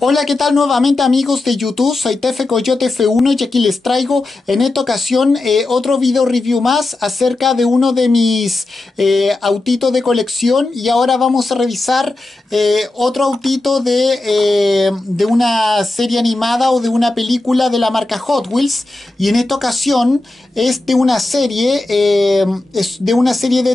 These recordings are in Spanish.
Hola, ¿qué tal nuevamente amigos de YouTube? Soy Tefe Coyote F1 y aquí les traigo en esta ocasión eh, otro video review más acerca de uno de mis eh, autitos de colección y ahora vamos a revisar eh, otro autito de, de una serie animada o de una película de la marca Hot Wheels y en esta ocasión es de una serie, es de una serie de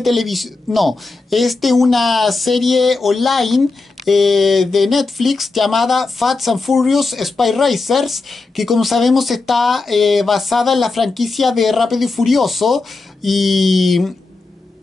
televisión, no, es de una serie online eh, de Netflix llamada Fats and Furious Spy Racers, que como sabemos está eh, basada en la franquicia de Rápido y Furioso y,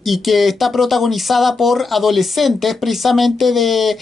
y que está protagonizada por adolescentes precisamente de,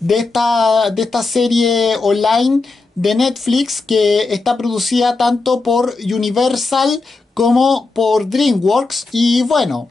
de, esta, de esta serie online de Netflix que está producida tanto por Universal como por DreamWorks. Y bueno,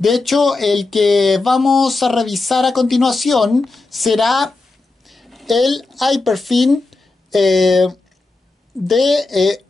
de hecho, el que vamos a revisar a continuación será el Hyperfin eh, de eh,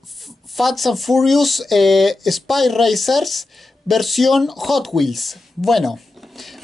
Fats and Furious eh, Spy Racers versión Hot Wheels. Bueno,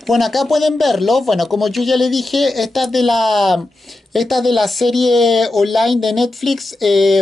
bueno, acá pueden verlo. Bueno, como yo ya le dije, esta es de la, esta de la serie online de Netflix,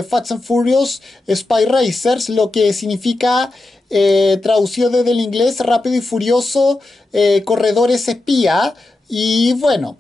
Fats and Furious Spy Racers, lo que significa eh, traducido desde el inglés Rápido y Furioso, eh, Corredores Espía. Y bueno,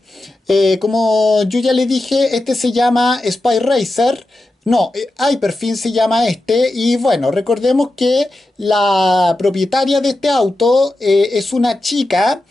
eh, como yo ya le dije, este se llama Spy Racer. No, Hyperfin se llama este. Y bueno, recordemos que la propietaria de este auto es una chica.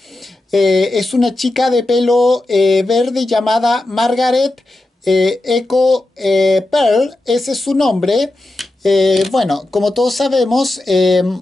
Es una chica de pelo verde llamada Margaret Echo Pearl. Ese es su nombre. Eh, bueno, como todos sabemos, em,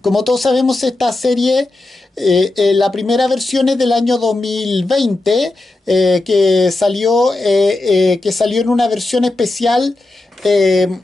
como todos sabemos, esta serie, eh, eh, la primera versión es del año 2020, que, salió, que salió en una versión especial, em,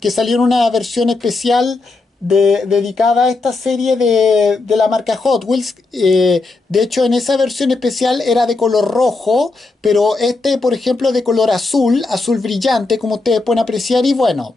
que salió en una versión especial dedicada a esta serie de, la marca Hot Wheels. Eh, de hecho, en esa versión especial era de color rojo, pero este, por ejemplo, de color azul, azul brillante, como ustedes pueden apreciar. Y bueno,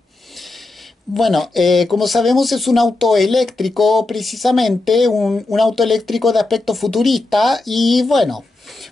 bueno, eh, como sabemos es un auto eléctrico precisamente, un, un, auto eléctrico de aspecto futurista y bueno,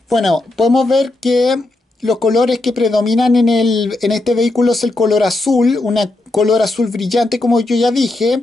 bueno, podemos ver que los colores que predominan en, el, en este vehículo es el color azul, un color azul brillante como yo ya dije,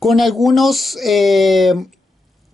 con algunos, eh,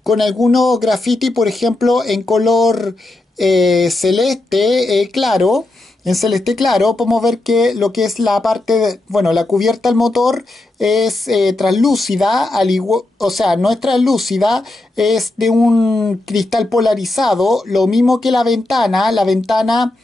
con algunos graffiti, por ejemplo, en color eh, celeste eh, claro. En celeste claro podemos ver que lo que es la parte, de, bueno, la cubierta del motor es translúcida, al o sea, no es translúcida, es de un cristal polarizado, lo mismo que la ventana, la ventana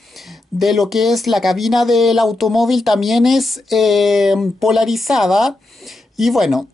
de lo que es la cabina del automóvil también es eh, polarizada. Y bueno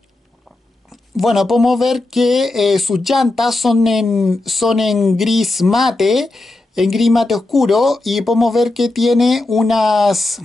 bueno podemos ver que eh, sus llantas son en son en gris mate en gris mate oscuro y podemos ver que tiene unas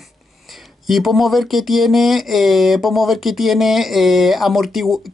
y podemos ver que tiene eh, podemos ver que tiene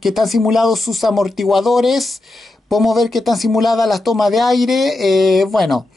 que están simulados sus amortiguadores podemos ver que están simuladas las tomas de aire bueno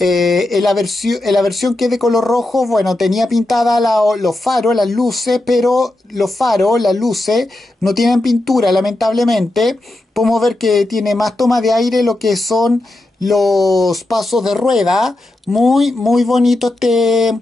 eh, en, la versión, en la versión que es de color rojo, bueno, tenía pintada los faros, las luces, pero los faros, las luces, no tienen pintura, lamentablemente. Podemos ver que tiene más toma de aire lo que son los pasos de rueda. Muy, muy bonito este,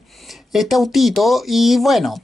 este autito. Y bueno,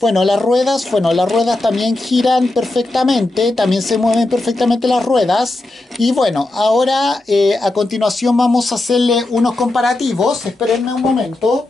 bueno, las ruedas, bueno, las ruedas también giran perfectamente, también se mueven perfectamente las ruedas. Y bueno, ahora eh, a continuación vamos a hacerle unos comparativos. Espérenme un momento.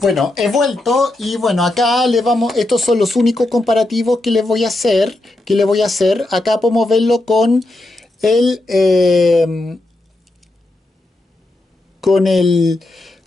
Bueno, he vuelto y bueno, acá le vamos, estos son los únicos comparativos que les voy a hacer, que le voy a hacer. Acá podemos verlo con el eh, con el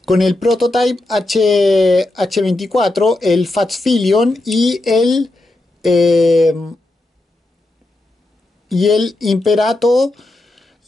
con el Prototype H, H24, el Fatfilion y el eh, y el Imperato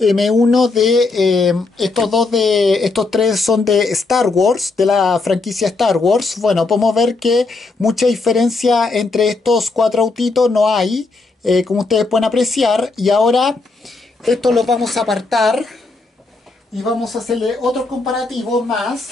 M1 de eh, estos dos de estos tres son de Star Wars, de la franquicia Star Wars. Bueno, podemos ver que mucha diferencia entre estos cuatro autitos no hay, eh, como ustedes pueden apreciar. Y ahora esto lo vamos a apartar y vamos a hacerle otro comparativo más.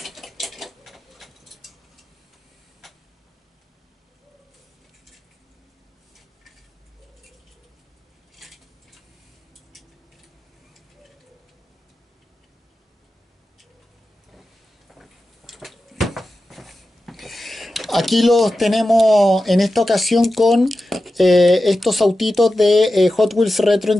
Aquí los tenemos en esta ocasión con eh, estos autitos de eh, Hot Wheels Retro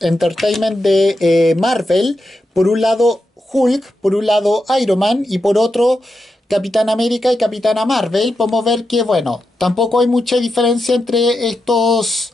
Entertainment de eh, Marvel. Por un lado Hulk, por un lado Iron Man y por otro Capitán América y Capitana Marvel. Podemos ver que, bueno, tampoco hay mucha diferencia entre estos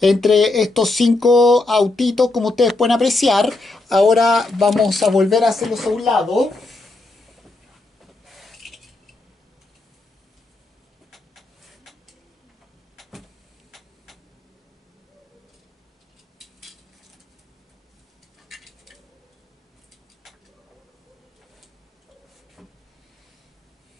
entre estos cinco autitos como ustedes pueden apreciar. Ahora vamos a volver a hacerlos a un lado.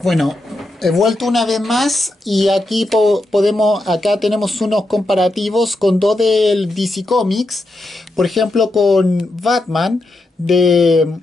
Bueno, he vuelto una vez más y aquí podemos, acá tenemos unos comparativos con dos del DC Comics, por ejemplo con Batman de,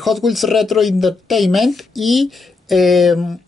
Hot Wheels Retro Entertainment y, em,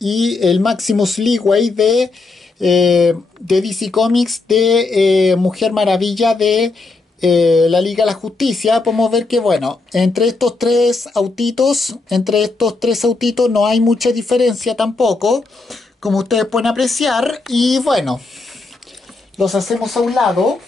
y el Maximus Leeway de, eh, de DC Comics de eh, Mujer Maravilla de eh, la Liga de la Justicia, podemos ver que, bueno, entre estos tres autitos, entre estos tres autitos no hay mucha diferencia tampoco, como ustedes pueden apreciar. Y bueno, los hacemos a un lado.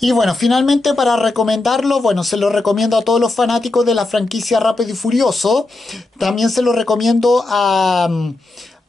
Y bueno, finalmente para recomendarlo, bueno, se lo recomiendo a todos los fanáticos de la franquicia Rápido y Furioso. También se lo recomiendo a,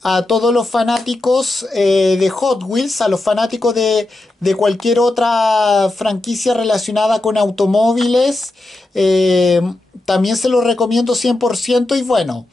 a todos los fanáticos eh, de Hot Wheels, a los fanáticos de, cualquier otra franquicia relacionada con automóviles. Eh, también se los recomiendo 100% y bueno.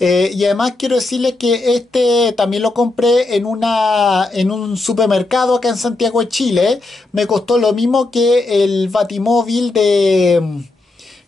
Eh, y además quiero decirles que este también lo compré en, una, en un supermercado acá en Santiago de Chile. Me costó lo mismo que el batimóvil de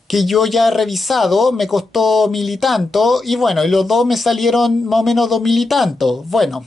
que yo ya he revisado, me costó mil y tanto, y bueno, y los dos me salieron más o menos dos mil y tanto. Bueno,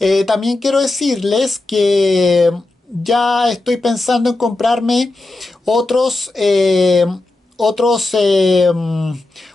eh, también quiero decirles que ya estoy pensando en comprarme otros, eh, otros, eh,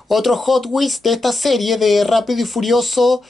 otros Hot Wheels de esta serie de Rápido y Furioso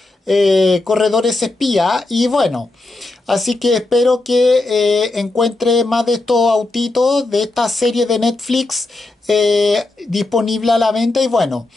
Corredores Espía, y bueno. Así que espero que encuentre más de estos autitos de esta serie de Netflix eh, disponible a la venta. Y bueno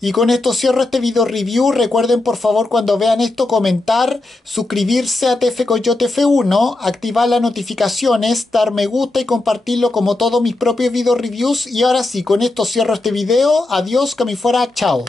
y con esto cierro este video review. Recuerden por favor cuando vean esto comentar suscribirse a TF Coyote F1 activar las notificaciones dar me gusta y compartirlo como todos mis propios video reviews. Y ahora sí con esto cierro este video. Adiós que me fuera chao